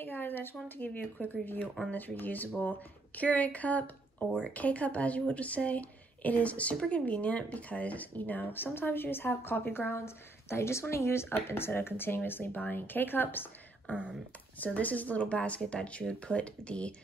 Hey guys, I just wanted to give you a quick review on this reusable Keurig cup or K-cup as you would say. It is super convenient because, you know, sometimes you just have coffee grounds that you just want to use up instead of continuously buying K-cups. Um, so this is a little basket that you would put the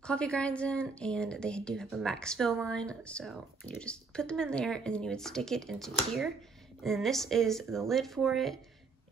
coffee grinds in and they do have a max fill line. So you just put them in there and then you would stick it into here. And then this is the lid for it.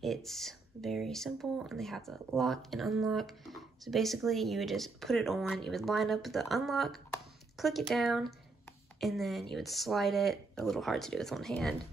It's very simple and they have the lock and unlock. So basically you would just put it on, you would line up the unlock, click it down, and then you would slide it, a little hard to do with one hand.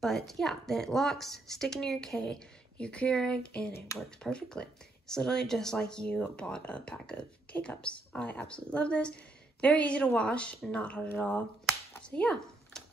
But yeah, then it locks, stick in your K, your Keurig, and it works perfectly. It's literally just like you bought a pack of K-Cups. I absolutely love this. Very easy to wash, not hard at all. So yeah,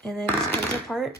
and then this comes apart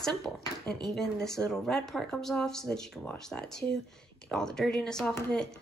simple. And even this little red part comes off so that you can wash that too. Get all the dirtiness off of it.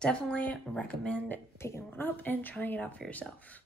Definitely recommend picking one up and trying it out for yourself.